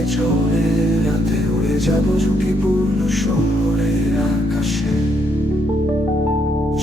নির্ভীকভাবে চলে, রাতে উড়ে যাব ঝুঁকিপূর্ণ শহরের আকাশে।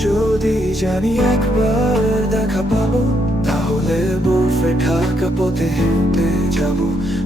যদি জানি একবার দেখা পাবো, তাহলে বরফে ঢাকা পথে হেঁটে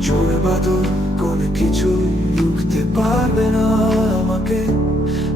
জোরে কিছু রুখতে পারবে না আমাকে।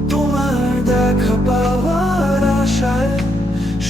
তোমার দেখা পাওয়ার আশায়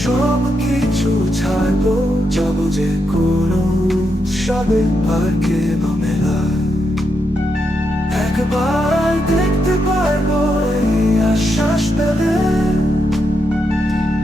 সব কিছু ছাড়বো, যাব যে কোনো উৎসবে, পার্কে একবার দেখতে পারব এই আশ্বাস পেলে।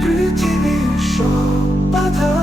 পৃথিবীর সব বাধা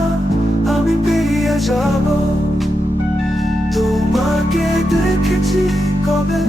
আমি পেরিয়ে যাব। তোমাকে দেখেছি কবে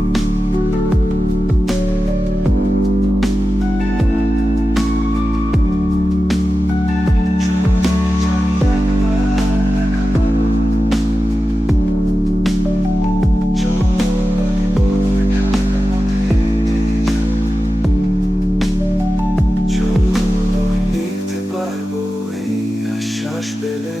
পেলে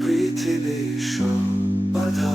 পৃথিবীর সব বাধা,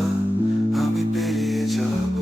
আমি পেরিয়ে যাব।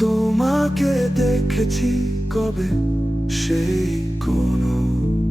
তোমাকে দেখেছি কবে? সেই কোনো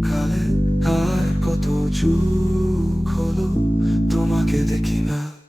কালে আর কত যুগ হলো তোমাকে দেখি না।